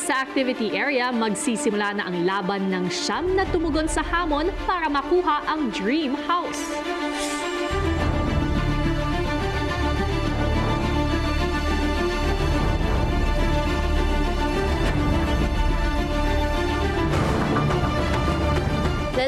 Sa activity area, magsisimula na ang laban ng siyam na tumugon sa hamon para makuha ang dream house.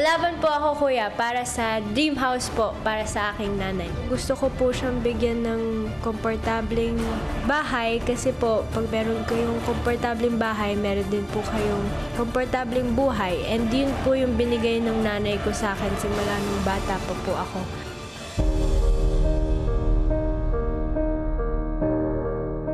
Lalaban po ako kuya para sa dream house po, para sa aking nanay. Gusto ko po siyang bigyan ng komportableng bahay kasi po pag meron kayong komportableng bahay, meron din po kayong komportableng buhay. And yun po yung binigay ng nanay ko sa akin simula nung bata pa po ako.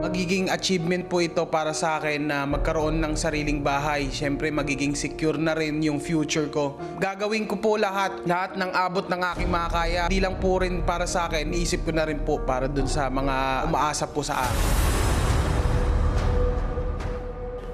Magiging achievement po ito para sa akin na magkaroon ng sariling bahay. Siyempre, magiging secure na rin yung future ko. Gagawin ko po lahat, lahat ng abot ng aking makakaya. Hindi lang po rin para sa akin, iisip ko na rin po para dun sa mga umaasa po sa akin.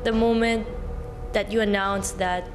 the moment that you announced that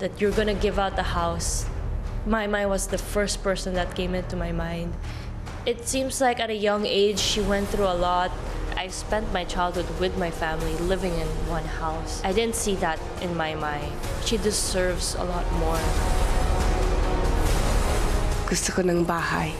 that you're gonna give out the house, my mind was the first person that came into my mind. It seems like at a young age she went through a lot. I spent my childhood with my family living in one house. I didn't see that in my mind. She deserves a lot more. gusto ko ng bahay.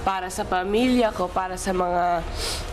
Para sa pamilya ko, para sa mga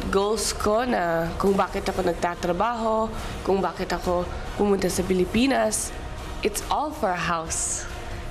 goals ko na kung bakit ako nagtatrabaho, kung bakit ako pumunta sa Pilipinas. It's all for a house.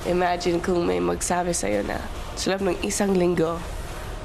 Imagine kung may magsabi sa'yo na sa loob ng isang linggo,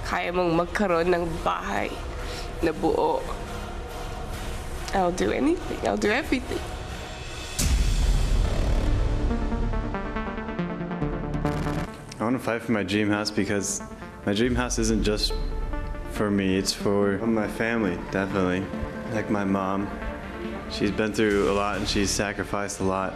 kaya mong magkaroon ng bahay I'll do anything. I'll do everything. I want to fight for my dream house because my dream house isn't just for me, it's for my family, definitely. Like my mom, she's been through a lot and she's sacrificed a lot.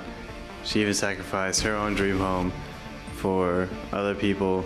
She even sacrificed her own dream home for other people.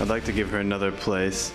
I'd like to give her another place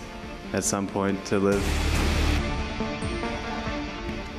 at some point to live.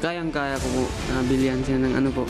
Kayang-kaya ko po na bilihan siya ng ano po,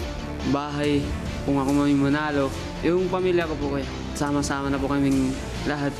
bahay, kung ako may manalo. Yung pamilya ko po kaya, sama-sama na po kaming lahat.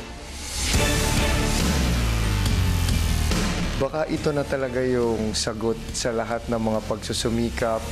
Baka ito na talaga yung sagot sa lahat ng mga pagsusumikap,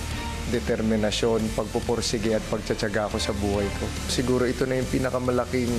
determinasyon, pagpupursige at pagtsatsaga ko sa buhay ko. Siguro ito na yung pinakamalaking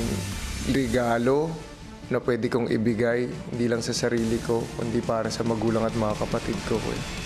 regalo na pwede kong ibigay, hindi lang sa sarili ko, kundi para sa magulang at mga kapatid ko. eh.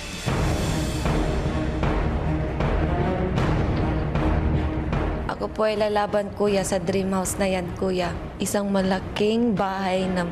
Ako po ay lalaban kuya sa dream house na yan kuya. Isang malaking bahay na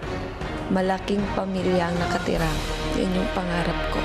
malaking pamilya ang nakatira. Yun yung pangarap ko.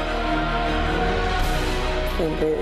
Siyempre,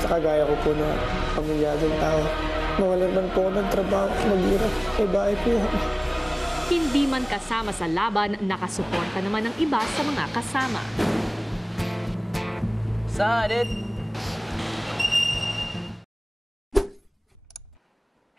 sa kagaya ko po na pamilyadong tao, mawalan man po ng trabaho, maghirap, may bahay po. Hindi man kasama sa laban, nakasuporta naman ng iba sa mga kasama.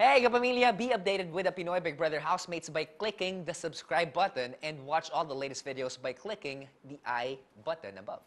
Hey, kapamilya! Be updated with the Pinoy Big Brother housemates by clicking the subscribe button and watch all the latest videos by clicking the I button above.